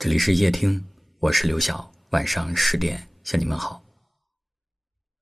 这里是夜听，我是刘晓。晚上十点向你们好。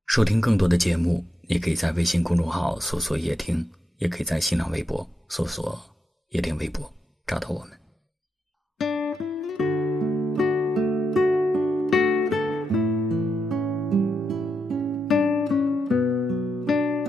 收听更多的节目，你可以在微信公众号搜索“夜听”，也可以在新浪微博搜索“夜听微博”找到我们。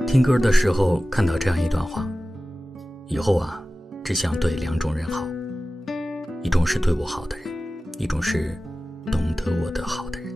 听歌的时候看到这样一段话：以后啊，只想对两种人好，一种是对我好的人。一种是懂得我的好的人，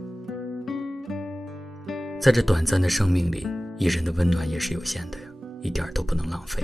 在这短暂的生命里，一人的温暖也是有限的呀，一点都不能浪费。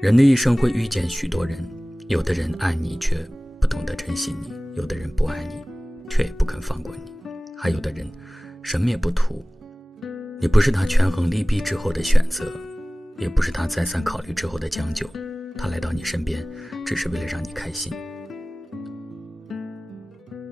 人的一生会遇见许多人，有的人爱你却不懂得珍惜你，有的人不爱你，却也不肯放过你，还有的人什么也不图，你不是他权衡利弊之后的选择，也不是他再三考虑之后的将就，他来到你身边，只是为了让你开心。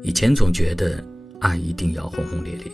以前总觉得爱一定要轰轰烈烈，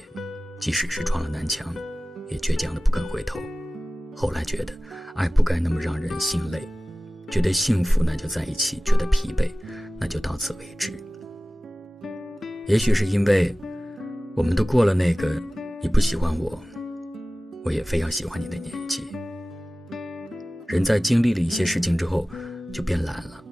即使是撞了南墙，也倔强的不肯回头。后来觉得爱不该那么让人心累，觉得幸福那就在一起，觉得疲惫那就到此为止。也许是因为我们都过了那个你不喜欢我，我也非要喜欢你的年纪。人在经历了一些事情之后，就变懒了，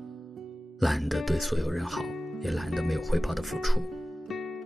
懒得对所有人好。也懒得没有回报的付出，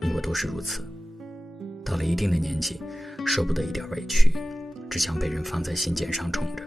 你我都是如此。到了一定的年纪，舍不得一点委屈，只想被人放在心尖上宠着。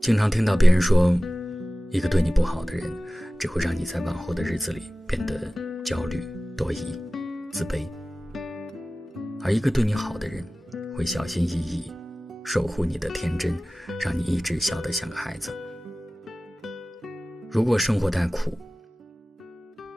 经常听到别人说，一个对你不好的人，只会让你在往后的日子里变得焦虑、多疑、自卑；而一个对你好的人，会小心翼翼守护你的天真，让你一直笑得像个孩子。如果生活太苦，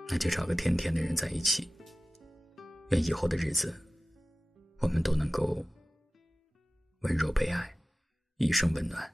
那就找个甜甜的人在一起。愿以后的日子，我们都能够温柔被爱，一生温暖，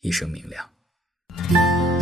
一生明亮。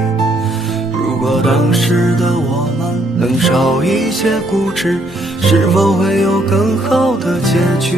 如果当时的我们。能少一些固执，是否会有更好的结局？